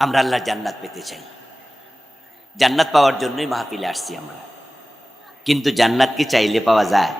আমরা আল্লাহ জান্নাত পেতে চাই। জান্নাত পাওয়ার জন্যই মাহফিলে আসছি আমরা। কিন্তু জান্নাত কি চাইলে পাওয়া যায়?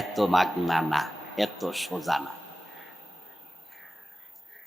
এত মাগনা না, এত সোজা না।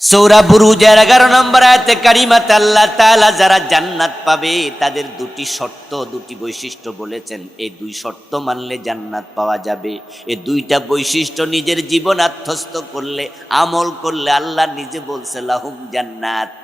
সৌরা বুরুজের এগারো নম্বর আয়াতে কারিমাত আল্লাহ তালা যারা জান্নাত পাবে, তাদের দুটি শর্ত, দুটি বৈশিষ্ট্য বলেছেন। এই দুই শর্ত মানলে জান্নাত পাওয়া যাবে। এই দুইটা বৈশিষ্ট্য নিজের জীবন আত্মস্থ করলে, আমল করলে আল্লাহ নিজে বলছে, লাহুম জান্নাত।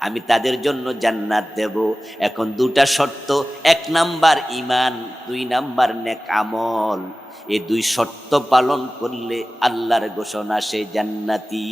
আমি তাদের জন্য জান্নাত দেব। এখন দুটা শর্ত। এক নাম্বার ইমান দুই নাম্বার নেক আমল। এই দুই শর্ত পালন করলে আল্লাহর ঘোষণা সে জান্নাতি।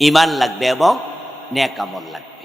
ইমান লাগবে এবং নেক আমল লাগবে।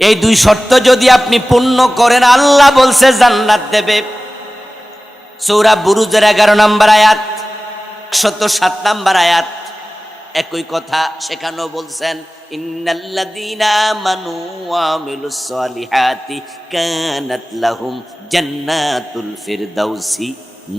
এই দুই শর্ত যদি আপনি পূর্ণ করেন, আল্লাহ বলছে জান্নাত দেবে। সৌরা বুরুজের এগারো নম্বর আয়াত শত সাত নম্বর আয়াত। একই কথা সেখানেও বলছেন, ইন্নাল্লাযীনা আমানু ওয়া আমিলুস সালিহাতি কানাত লাহুম জান্নাতুল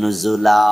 নুজুলা।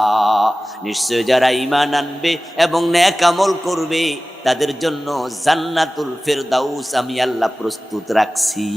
নিশ্চয় যারা ঈমান আনবে এবং নেক আমল করবে, তাদের জন্য জান্নাতুল ফিরদাউস আমি আল্লাহ প্রস্তুত রাখছি।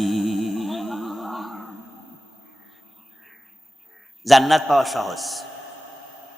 জান্নাত পাওয়া সহজ।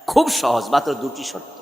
খুব সহজ, মাত্র দুটি শর্ত।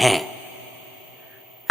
হ্যাঁ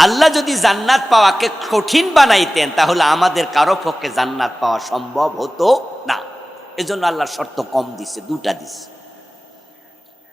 আল্লাহ যদি জান্নাত পাওয়াকে কঠিন বানাইতেন, তাহলে আমাদের কারও পক্ষে জান্নাত পাওয়া সম্ভব হতো না। এজন্য আল্লাহ শর্ত কম দিছে, দুটা দিছে।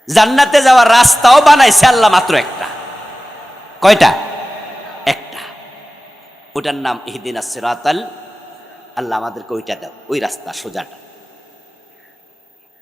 জান্নাতে যাওয়ার রাস্তাও বানাইছে আল্লাহ মাত্র একটা। কয়টা? একটা। ওটার নাম ইহদিন সিরাতাল, আল্লাহ আমাদেরকে ওইটা দাও, ওই রাস্তা সোজাটা।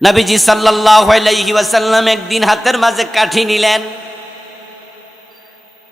নবীজি সাল্লাল্লাহু আলাইহি ওয়াসাল্লাম একদিন হাতের মাঝে কাঠি নিলেন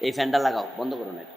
এই ফ্যানটা লাগাও, বন্ধ করুন এটা।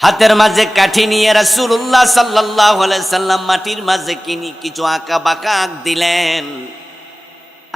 হাতের মাঝে কাঠি নিয়ে রাসূলুল্লাহ সাল্লাল্লাহু আলাইহি সাল্লাম মাটির মাঝে কিনি কিছু আঁকা বাঁকা আঁক দিলেন।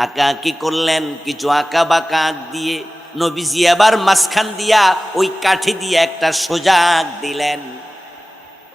আঁকা কি করলেন, কিছু আঁকা বাঁকা আঁক দিয়ে নবীজি আবার মাঝখান দিয়া ওই কাঠি দিয়ে একটা সোজা আঁক দিলেন।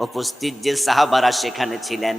উপস্থিত যে সাহাবারা সেখানে ছিলেন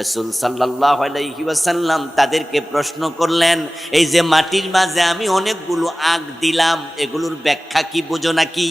রসুল সাল্লাহ আলাইসাল্লাম তাদেরকে প্রশ্ন করলেন, এই যে মাটির মাঝে আমি অনেকগুলো আঁক দিলাম, এগুলোর ব্যাখ্যা কি বোঝো নাকি?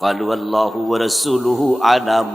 কালু আল্লাহু রসুলহু আলাম।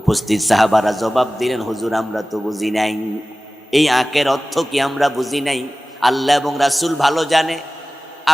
উপস্থিত সাহাবারা জবাব দিলেন, হুজুর, আমরা তো বুঝি নাই। এই আঁকের অর্থ কি আমরা বুঝি নাই? আল্লাহ এবং রাসূল ভালো জানে।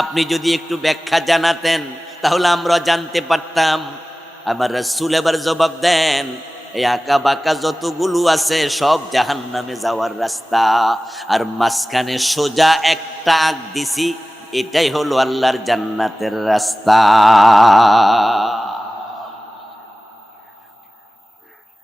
আপনি যদি একটু ব্যাখ্যা জানাতেন, তাহলে আমরা জানতে পারতাম। আমার রাসূল এবার জবাব দেন এই আঁকা বাঁকা যতগুলো আছে সব জাহান নামে যাওয়ার রাস্তা। আর মাঝখানে সোজা একটা আঁক দিছি, এটাই হলো আল্লাহর জান্নাতের রাস্তা।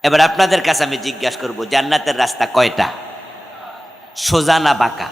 এবার আপনাদের কাছে আমি জিজ্ঞাসা করব, জান্নাতের রাস্তা কয়টা? সোজা না বাঁকা?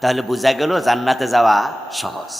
তাহলে বোঝা গেল জান্নাতে যাওয়া সহজ।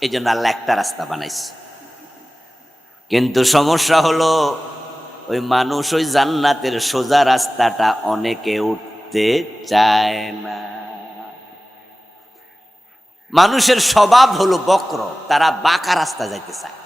এই জন্য আল্লাহ একটা রাস্তা বানাইছে। কিন্তু সমস্যা হলো ওই মানুষ ওই জান্নাতের সোজা রাস্তাটা অনেকে উঠতে চায় না। মানুষের স্বভাব হলো বক্র, তারা বাঁকা রাস্তা যাইতে চায়।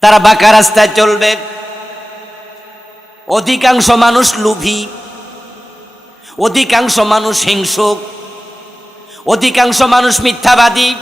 তারা বাঁকা রাস্তায় চলবে। অধিকাংশ মানুষ লুভি, অধিকাংশ মানুষ হিংসুক, অধিকাংশ মানুষ মিথ্যাবাদী।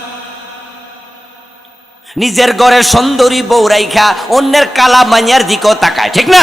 নিজের ঘরের সুন্দরী বউ রাইখা অন্যের কালা মাইয়ার দিকেও তাকায়, ঠিক না?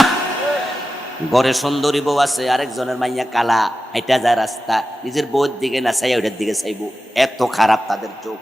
ঘরে সুন্দরী বউ আছে, আরেকজনের মাইয়া কালা এটা যায় রাস্তা, নিজের বউয়ের দিকে না চাই ওটার দিকে চাইব। এত খারাপ তাদের চোখ।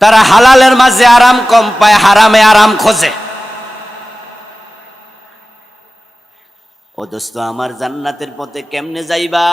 তারা হালালের মাঝে আরাম কম পায়, হারামে আরাম খোঁজে। ও দোস্ত, আমার জান্নাতের পথে কেমনে যাইবা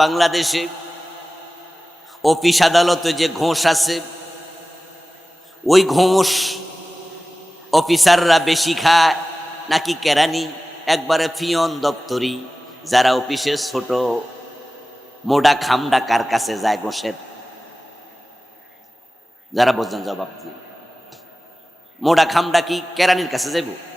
বাংলাদেশে? অফিস আদালতে যে ঘোষ আছে, ওই ঘোষ অফিসাররা বেশি খায় নাকি কেরানি? একবারে ফিয়ন দপ্তরি, যারা অফিসের ছোট মোডা খামডা কার কাছে যায় ঘোষের? যারা বোঝেন জবাব দিয়ে। মোডা খামডা কি কেরানির কাছে যাইব?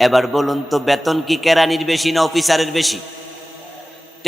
এবার বলুন তো, বেতন কি কেরানির বেশি না অফিসারের বেশি?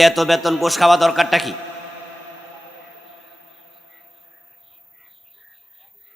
এত বেতন গোস খাওয়া দরকারটা কি?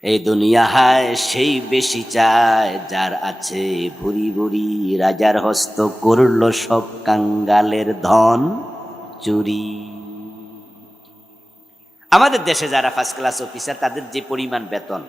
এই দুনিয়া হায়, সেই বেশি চায় যার আছে ভুরি ভুরি, রাজার হস্ত করল সব কাঙ্গালের ধন চুরি। আমাদের দেশে যারা ফার্স্ট ক্লাস অফিসার তাদের যে পরিমাণ বেতন,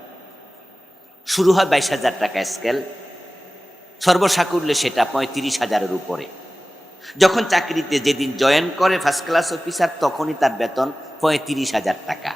শুরু হয় বাইশ হাজার টাকা স্কেল সর্বসাকুল্যে সেটা পঁয়ত্রিশ হাজারের উপরে। যখন চাকরিতে যেদিন জয়েন করে ফার্স্ট ক্লাস অফিসার তখনই তার বেতন পঁয়ত্রিশ হাজার টাকা।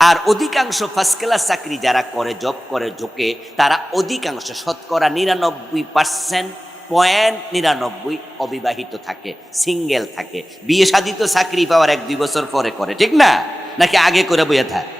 আর অধিকাংশ ফার্স্ট ক্লাস চাকরি যারা করে জব করে ঝোঁকে তারা অধিকাংশ শতকরা নিরানব্বই পার্সেন্ট পয়েন্ট নিরানব্বই অবিবাহিত থাকে সিঙ্গেল থাকে। বিয়ে সাদিত চাকরি পাওয়ার এক দুই বছর পরে করে, ঠিক না? নাকি আগে করে বইয়ে থাকে।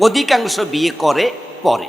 অধিকাংশ বিয়ে করে পরে।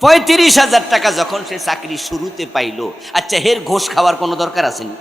পঁয়ত্রিশ হাজার টাকা যখন সে চাকরি শুরুতে পাইলো আচ্ছা হের ঘোষ খাওয়ার কোনো দরকার আসেনি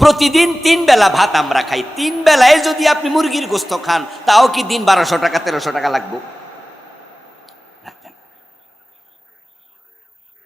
প্রতিদিন তিন বেলা ভাত আমরা খাই। তিন বেলায় যদি আপনি মুরগির গোস্ত খান, তাও কি দিন বারোশো টাকা, তেরোশো টাকা লাগবে?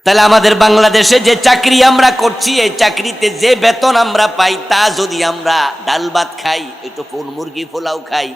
তাহলে আমাদের বাংলাদেশে যে চাকরি আমরা করছি, এই চাকরিতে যে বেতন আমরা পাই, তা যদি আমরা ডাল ভাত খাই, একটু ফুল মুরগি পোলাও খাই,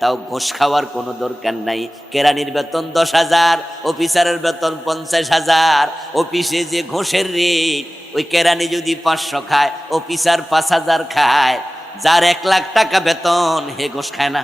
তাও ঘোষ খাওয়ার কোনো দরকার নাই। কেরানির বেতন দশ হাজার, অফিসারের বেতন পঞ্চাশ হাজার, অফিসে যে ঘোষের রেট ওই কেরানি যদি পাঁচশো খায় অফিসার পাঁচ হাজার খায়, যার এক লাখ টাকা বেতন, হে ঘোষ খায় না।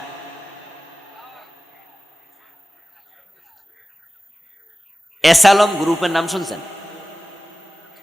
এসালম গ্রুপের নাম শুনছেন?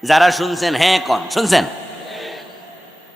যারা শুনছেন হ্যাঁ কন, শুনছেন?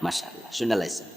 মাসাল্লাহ শুনে লাইছেন।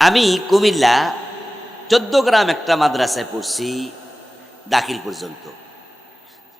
আমি কুমিল্লা, চোদ্দ গ্রাম একটা মাদ্রাসায় পড়ছি, দাখিল পর্যন্ত।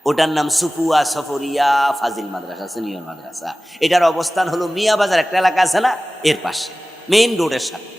ওটার নাম সুপুয়া সফরিয়া ফাজিল মাদ্রাসা, সিনিয়র মাদ্রাসা। এটার অবস্থান হলো মিয়া বাজার, একটা এলাকা আছে না, এর পাশে মেইন রোডের সাথে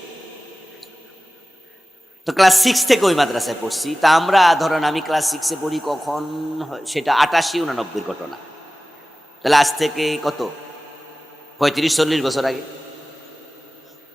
তো ক্লাস সিক্স থেকে ওই মাদ্রাসায় পড়ছি। তা আমরা, ধরেন আমি ক্লাস সিক্সে পড়ি কখন? সেটা আটাশি উনানব্বই ঘটনা। তাহলে আজ থেকে কত? পঁয়ত্রিশ, চল্লিশ বছর আগে।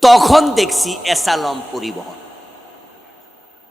তখন দেখছি এসালম পরিবহন।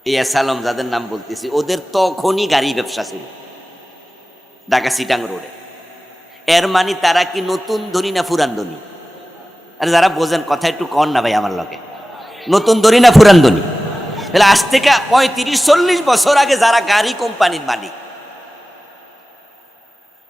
এই এসালম যাদের নাম বলতেছি, ওদের তখনই গাড়ি ব্যবসা ছিল ঢাকা সিটাং রোডে। এর মানে তারা কি নতুন ধনী না ফুরান ধনী? আর যারা বোঝেন, কথা একটু কন না ভাই আমার লগে। নতুন ধনী না ফুরান ধনী? তাহলে আজ থেকে পঁয়ত্রিশ, চল্লিশ বছর আগে যারা গাড়ি কোম্পানির মালিক,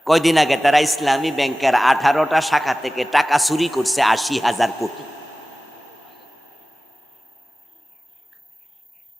কয়দিন আগে তারা ইসলামী ব্যাংকের আঠারোটা শাখা থেকে টাকা চুরি করছে আশি হাজার কোটি।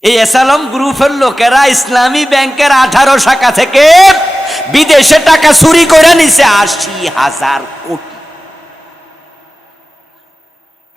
এই এসালম গ্রুপের লোকেরা ইসলামী ব্যাংকের আঠারো শাখা থেকে বিদেশে টাকা চুরি করে নিছে আশি হাজার কোটি।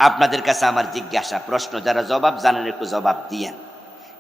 আপনাদের কাছে আমার জিজ্ঞাসা, প্রশ্ন, যারা জবাব জানেন, একটু জবাব দিয়েন।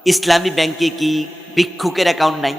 ইসলামী ব্যাংকে কি ভিক্ষুকের অ্যাকাউন্ট নাই?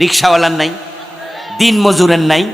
রিক্সাওয়ালার নাই? দিন মজুরের নাই?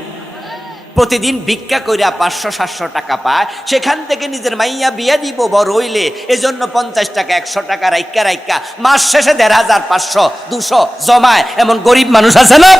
প্রতিদিন ভিক্ষা কইরা পাঁচশো, সাতশো টাকা পায়। সেখান থেকে নিজের মাইয়া বিয়া দিব, বড় হইলে এজন্য পঞ্চাশ টাকা, একশো টাকা রাইকা রাইকা মাস শেষে দেড় হাজার, পাঁচশো, দুশো জমায়। এমন গরিব মানুষ আছে না?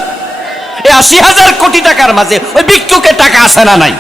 এই আশি হাজার কোটি টাকার মাঝে ওই ভিক্ষুকের টাকা আছে না নাই?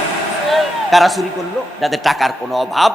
কারা চুরি করল, যাদের টাকার কোনো অভাব।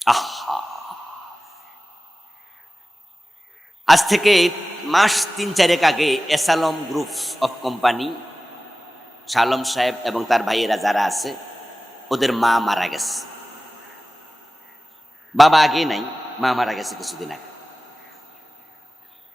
আহা! আজ থেকে মাস তিন চারেক আগে এসালম গ্রুপ অফ কোম্পানি, শালম সাহেব এবং তার ভাইয়েরা যারা আছে, ওদের মা মারা গেছে। বাবা আগে নাই, মা মারা গেছে কিছুদিন আগে।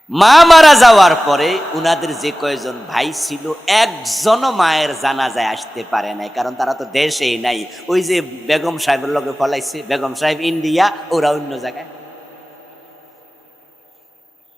মা মারা যাওয়ার পরে উনাদের যে কয়জন ভাই ছিল, একজনও মায়ের জানাজায় আসতে পারে নাই, কারণ তারা তো দেশেই নাই। ওই যে বেগম সাহেবের লগে ফলাইছে, বেগম সাহেব ইন্ডিয়া, ওরা অন্য জায়গায়।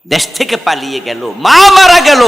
দেশ থেকে পালিয়ে গেল, মা মারা গেল।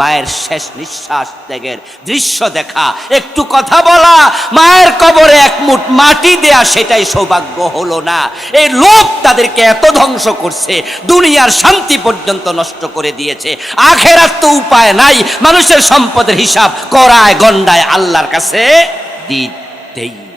মায়ের শেষ নিঃশ্বাস ত্যাগের দৃশ্য দেখা। একটু কথা বলা, মায়ের কবরে এক মুঠ মাটি দেয়া সেটাই সৌভাগ্য হলো না। এই লোক তাদেরকে এত ধ্বংস করছে, দুনিয়ার শান্তি পর্যন্ত নষ্ট করে দিয়েছে। আখেরার তো উপায় নাই, মানুষের সম্পদের হিসাব করায় গন্ডায় আল্লাহর কাছে দিতেই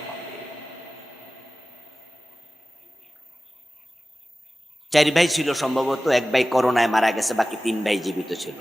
চার ভাই ছিল সম্ভবত, এক ভাই করোনায় মারা গেছে, বাকি তিন ভাই জীবিত ছিল।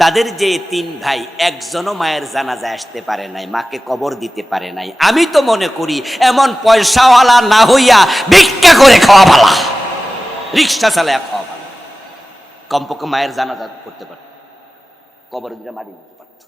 তাদের যে তিন ভাই, একজনও মায়ের জানাজায় আসতে পারে নাই, মাকে কবর দিতে পারে নাই। আমি তো মনে করি, এমন পয়সাওয়ালা না হইয়া ভিক্ষা করে খাওয়া ভালা রিক্সা চালায় খাওয়া ভালা কমপক্ষে মায়ের জানাজা করতে পারত। কবর দিলে মাটি দিতে পারত।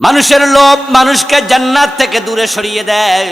মানুষের লোভ মানুষকে জান্নাত থেকে দূরে সরিয়ে দেয়।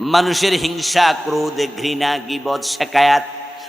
মানুষের হিংসা, ক্রোধ, ঘৃণা, গিবদ শেকায়াত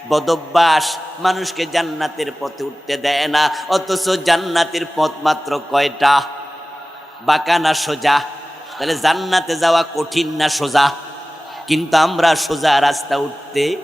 বদভ্যাস মানুষকে জান্নাতের পথে উঠতে দেয় না, অথচ জান্নাতের পথ মাত্র কয়টা? বাঁকা না সোজা? তাহলে জান্নাতে যাওয়া কঠিন না সোজা? কিন্তু আমরা সোজা রাস্তা উঠতে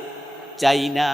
চাই না।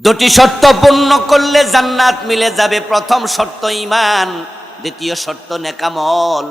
দুটি শর্ত পূর্ণ করলে জান্নাত মিলে যাবে। প্রথম শর্ত ইমান। দ্বিতীয় শর্ত নেকামল।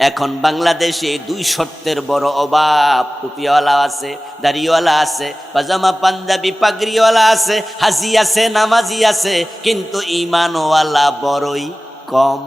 এখন বাংলাদেশে দুই শর্তের বড় অভাব। টুপিওয়ালা আছে, দাড়িওয়ালা আছে, পাজামা পাঞ্জাবি, পাগড়িওয়ালা আছে, হাজি আছে, নামাজি আছে, কিন্তু ইমানওয়ালা বড়ই কম।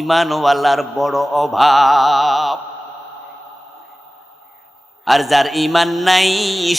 ইমানওয়ালার বড় অভাব। আর যার ইমান নাই,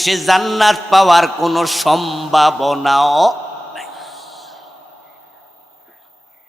সে জান্নাত পাওয়ার কোনো সম্ভাবনাও নাই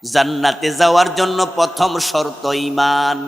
জান্নাতে যাওয়ার জন্য প্রথম শর্ত ইমান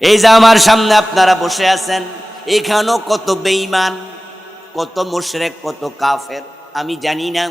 এই যে আমার সামনে আপনারা বসে আছেন, এখানেও কত বেঈমান, কত মোশরেক, কত কাফের, আমি জানি না।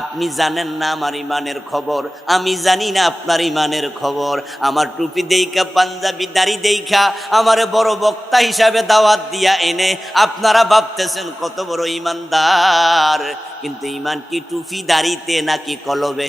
আপনি জানেন না আমার ইমানের খবর, আমি জানি না আপনার ইমানের খবর। আমার টুপি দেইখা, পাঞ্জাবি দাড়ি দেইখা, আমার বড় বক্তা হিসাবে দাওয়াত দিয়া এনে আপনারা ভাবতেছেন, কত বড় ইমানদার। কিন্তু ইমান কি টুপি, দাড়িতে নাকি কলবে?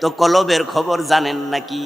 তো কলবের খবর জানেন নাকি?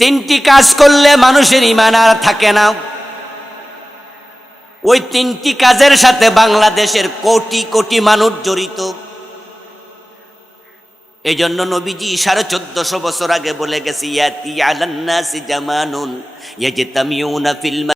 তিনটি কাজ করলে মানুষের ইমান আর থাকে না। ওই তিনটি কাজের সাথে বাংলাদেশের কোটি কোটি মানুষ জড়িত। এই জন্য নবীজি সাড়ে চোদ্দশো বছর আগে বলে গেছি, ইয়াতি আলান্নাসি জামানুন